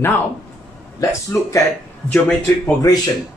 Now, let's look at geometric progression.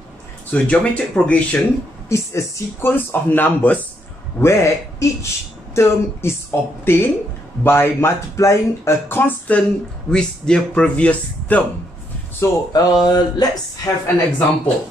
So geometric progression is a sequence of numbers where each term is obtained by multiplying a constant with their previous term. So uh, let's have an example.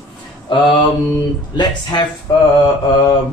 Um, let's have uh, uh,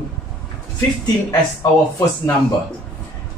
15 as our first number.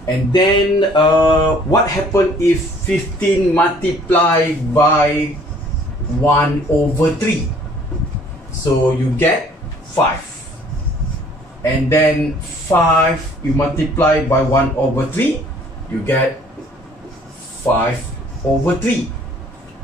And then uh, what happen if 15 multiplied by 1 over 3? So you get 5. And then 5 you multiply by 1 over 3, you get 5 over 3.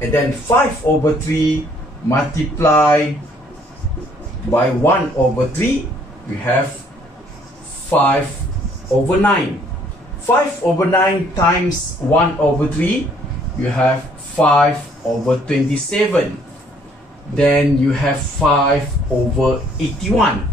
And then 5 over 3 multiply by 1 over 3, you have 5 over 9. 5 over 9 times 1 over 3, you have 5 over 27. Then you have 5 over 81.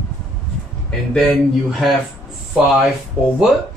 And then you have 5 over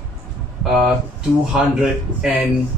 uh, 243.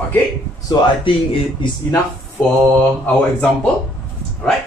Okay, so I think it is enough for our example. Alright,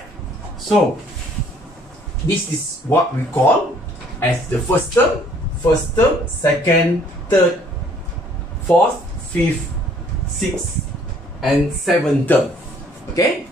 so this is what we call as the first term first term, second, third, fourth, fifth, sixth, and seventh term. Okay?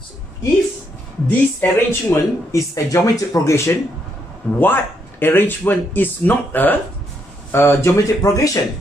So if this arrangement is a geometric progression, what arrangement is not a, a geometric progression?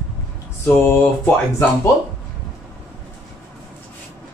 So, for example,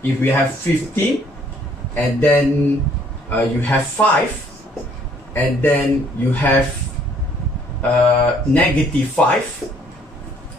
if we have 15 and then uh, you have 5 and then you have uh, negative 5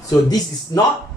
so this is not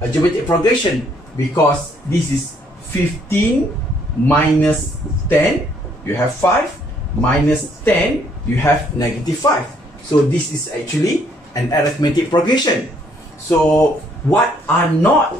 a geometric progression because this is 15 minus 10 you have 5 minus 10 you have negative 5 so this is actually an arithmetic progression. So what are not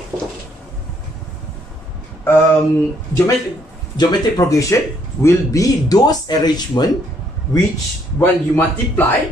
um, geometric geometric progression will be those arrangement which when you multiply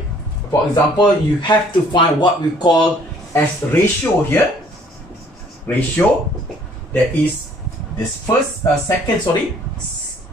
for example you have to find what we call as ratio here. Ratio that is this first uh, second sorry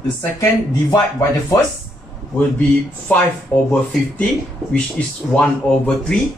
the second divide by the first will be 5 over 15 which is 1 over 3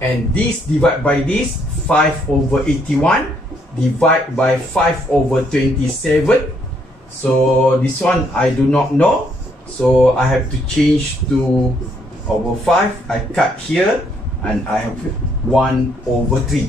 and this divide by this 5 over 81 divide by 5 over 27 so this one I do not know so I have to change to over 5 I cut here and I have 1 over 3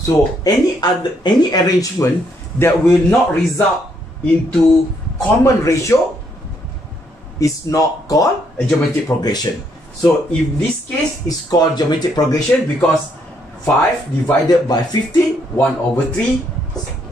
so any other any arrangement that will not result into common ratio is not called a geometric progression. So if this case is called geometric progression because 5 divided by 15 1 over 3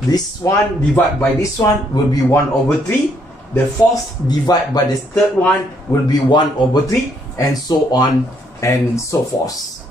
this one divided by this one will be 1 over 3 the fourth divided by the third one will be 1 over 3 and so on and so forth.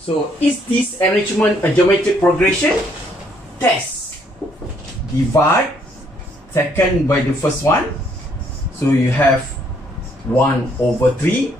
So is this arrangement a geometric progression? Test. Divide second by the first one. So you have 1 over 3.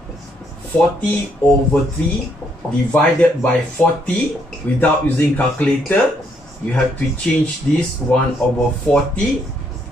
40 over 3 divided by 40 without using calculator. You have to change this 1 over 40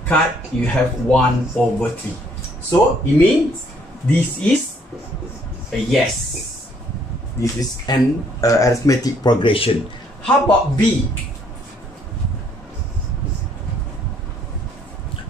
cut you have 1 over 3 so it means this is a yes. This is an uh, arithmetic progression. How about b?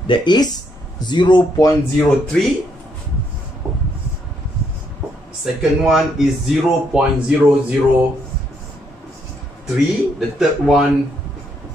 There is 0 0.03 second one is 0 0.003 the third one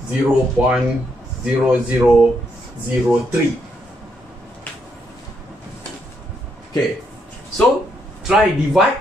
0 0.00 03 okay so try divide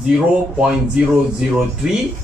0 0.003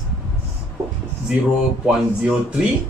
0 0.03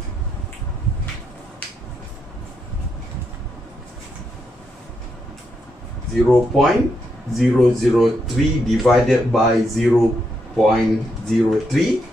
0.003 divided by 0.03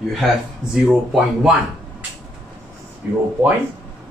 you have 0.1 0 0.1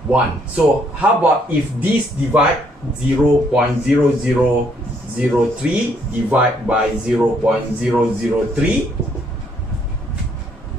1. So how about if this divide 0 0.0003 divide by 0 0.003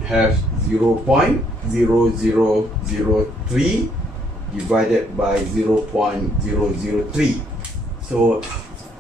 have 0 0.0003 divided by 0 0.003 so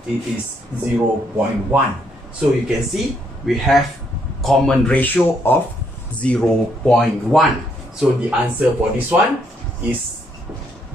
it is 0 0.1 so you can see we have common ratio of 0 0.1 so the answer for this one is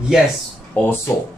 yes also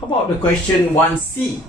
how about the question 1c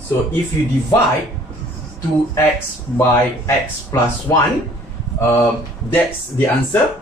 so if you divide 2x by x plus 1 uh, that's the answer.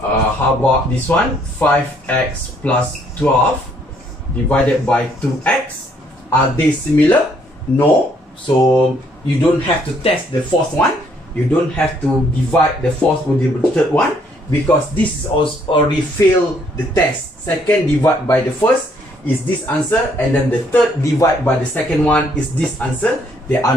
Uh, how about this one? 5x plus 12 divided by 2x are they similar? No. So you don't have to test the fourth one. You don't have to divide the fourth with the third one because this is also already failed the test. Second divide by the first is this answer and then the third divide by the second one is this answer. They are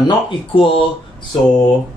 not equal so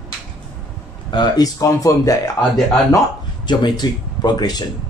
uh, it's confirmed that they are not geometric progression.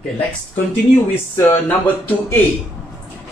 Okay let's continue with uh, number 2a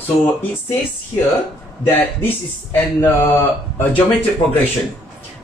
so it says here that this is an uh, a geometric progression.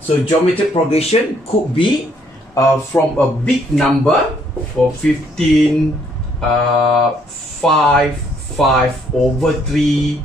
So geometric progression could be uh, from a big number for 15 uh, 5 5 over 3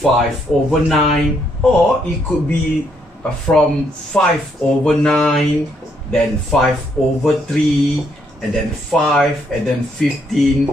5 over 9 or it could be uh, from 5 over 9 then 5 over 3 and then 5 and then 15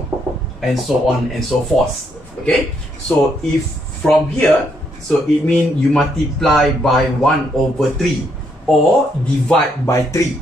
and so on and so forth. Okay? So if from here so it means you multiply by 1 over 3 or divide by 3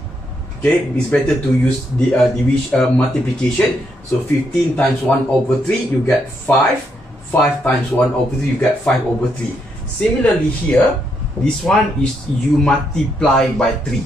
okay it's better to use the uh, division uh, multiplication. So 15 times 1 over 3 you get 5 5 times 1 over 3 you get 5 over 3 similarly here this one is you multiply by 3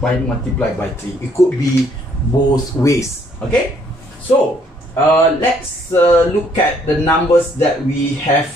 by multiply by 3 it could be both ways okay? So uh, let's uh, look at the numbers that we have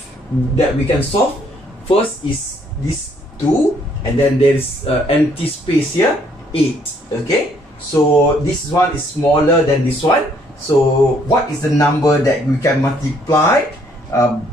that we can solve. First is this 2 and then there is uh, empty space here 8 okay? So this one is smaller than this one. So what is the number that we can multiply? Um,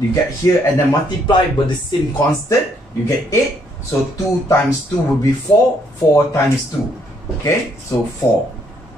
you get here and then multiply by the same constant you get 8 so 2 times 2 will be 4 4 times 2 okay? So 4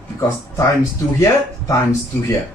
because times 2 here times 2 here.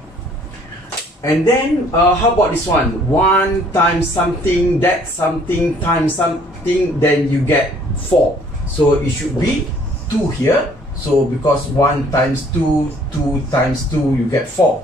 And then uh, how about this one? 1 times something that something times something then you get 4 so it should be 2 here. So because 1 times 2 2 times 2 you get 4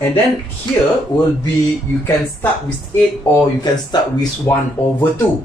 and then here will be you can start with 8 or you can start with 1 over 2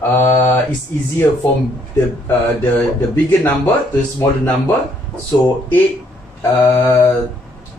uh, it's easier from the uh, the the bigger number to the smaller number. So 8 uh,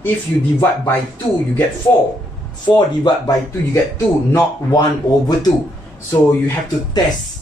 if you divide by 2 you get 4 4 divided by 2 you get 2 not 1 over 2 so you have to test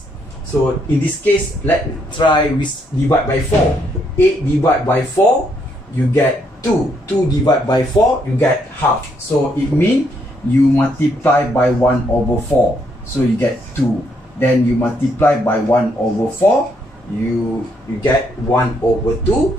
so in this case let's try with divide by 4 8 divided by 4 you get 2 2 divided by 4 you get half. So it means you multiply by 1 over 4 so you get 2 then you multiply by 1 over 4 you you get 1 over 2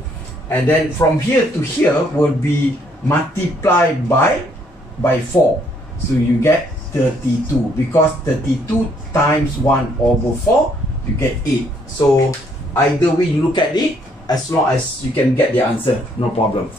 and then from here to here will be multiplied by by 4 so you get 32 because 32 times 1 over 4 you get 8 so either way you look at it as long as you can get the answer no problem.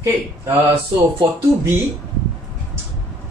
Okay uh, so for 2b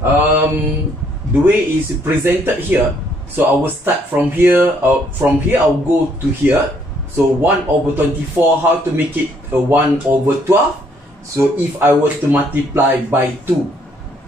um, the way is presented here. So I will start from here uh, from here I'll go to here. So 1 over 24, how to make it a 1 over 12? So if I were to multiply by 2,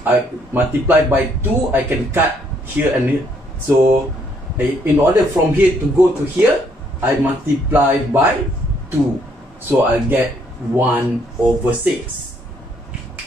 I multiply by 2, I can cut here and here. So in order from here to go to here, I multiply by 2. So I'll get 1 over 6.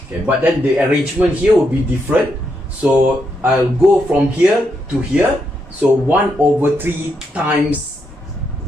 Okay, but then the arrangement here will be different. So I'll go from here to here. So 1 over 3 times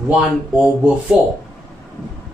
1 over 4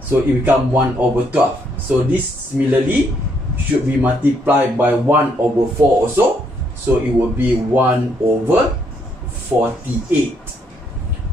so it become 1 over 12 so this similarly should be multiplied by 1 over 4 also. So it will be 1 over 48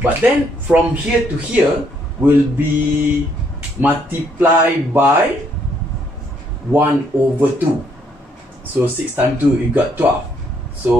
but then from here to here will be multiplied by 1 over 2 so 6 times 2 you got 12 so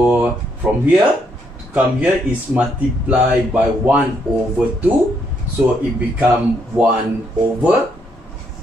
from here to come here is multiplied by 1 over 2 so it become 1 over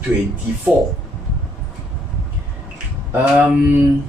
24 um,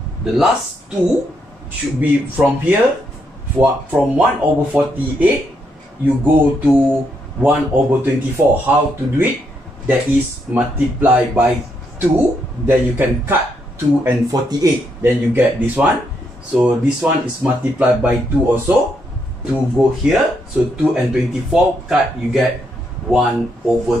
the last two should be from here for, from 1 over 48 you go to 1 over 24 how to do it? That is multiply by 2 then you can cut 2 and 48 then you get this one. So this one is multiplied by 2 also. 2 go here. So 2 and 24 cut you get 1 over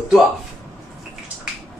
12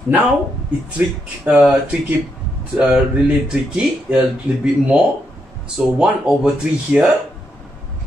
now it trick uh, tricky uh, really tricky a little bit more. So 1 over 3 here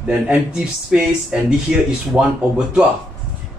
then empty space and here is 1 over 12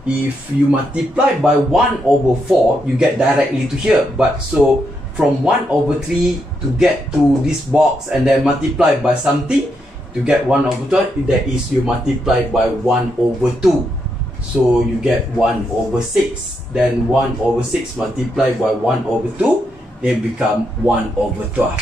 if you multiply by 1 over 4 you get directly to here. But so from 1 over 3 to get to this box and then multiply by something to get 1 over 12 that is you multiply by 1 over 2 so you get 1 over 6 then 1 over 6 multiplied by 1 over 2 then become 1 over 12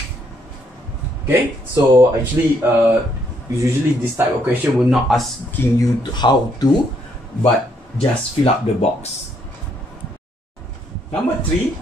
okay? So actually uh, usually this type of question will not asking you to how to but just fill up the box. Number 3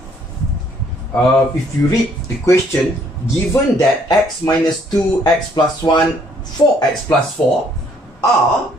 uh, if you read the question given that x minus 2 x plus 1 4x plus 4 are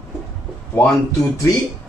1 2 3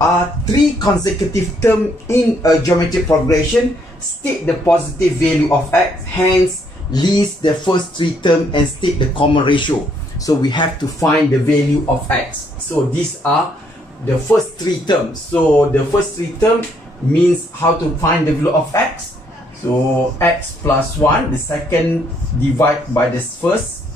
are three consecutive terms in a geometric progression. State the positive value of x hence list the first three terms and state the common ratio. So we have to find the value of x. So these are the first three terms so the first three terms means how to find the value of x. So x plus 1 the second divide by this first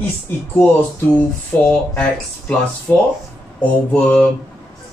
is equals to 4x plus 4 over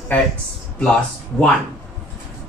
x plus 1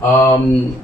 um,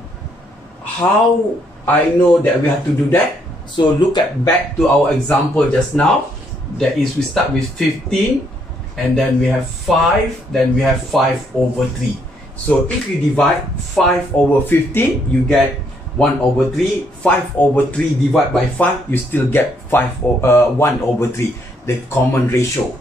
how I know that we have to do that? So look at back to our example just now. That is we start with 15 and then we have 5 then we have 5 over 3 so if you divide 5 over 15 you get 1 over 3 5 over 3 divided by 5 you still get 5 uh, 1 over 3 the common ratio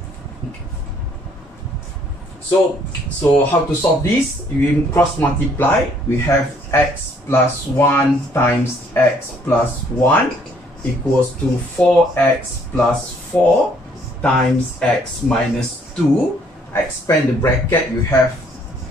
so so how to solve this? You cross multiply. We have x plus 1 times x plus 1 equals to 4x plus 4 times x minus 2 expand the bracket. You have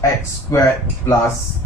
x squared plus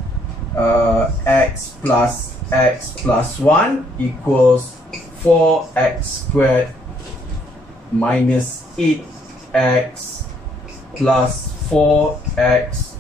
uh, x plus x plus 1 equals 4x squared minus 8x plus 4x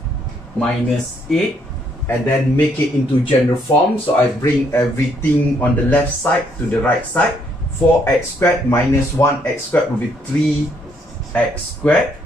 minus 8 and then make it into general form. So I bring everything on the left side to the right side. 4x squared minus 1x squared will be 3x squared.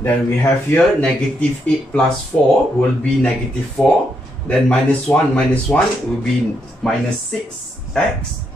Then we have here negative 8 plus 4 will be negative 4 then minus 1 minus 1 will be minus 6x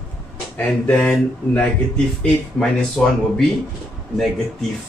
and then negative 8 minus 1 will be negative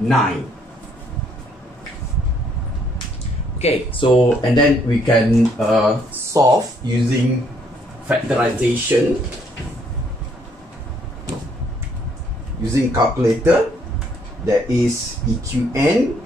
9 okay so and then we can uh, solve using factorization. Using calculator that is EQN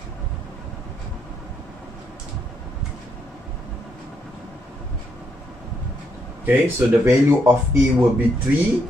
okay so the value of A will be 3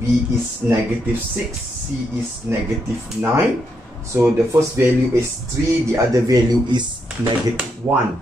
B is negative 6 C is negative 9 so the first value is 3 the other value is negative 1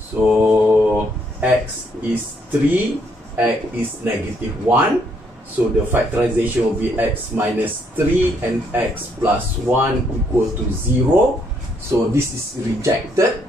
so x is 3 x is negative 1 so the factorization will be x minus 3 and x plus 1 equal to 0 so this is rejected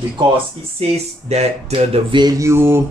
because it says that uh, the value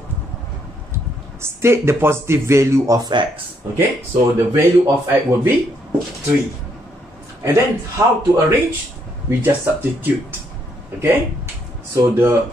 state the positive value of x. Okay? So the value of x will be 3 and then how to arrange? We just substitute. Okay? So the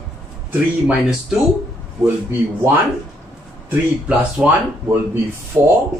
3 minus 2 will be 1 3 plus 1 will be 4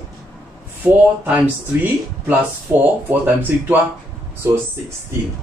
4 times 3 plus 4 4 times 3 12 so 16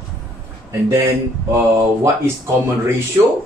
and then uh, what is common ratio?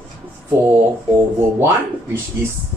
4 over 1 which is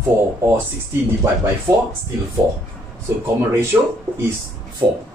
4 or 16 divided by 4 still 4 So common ratio is 4.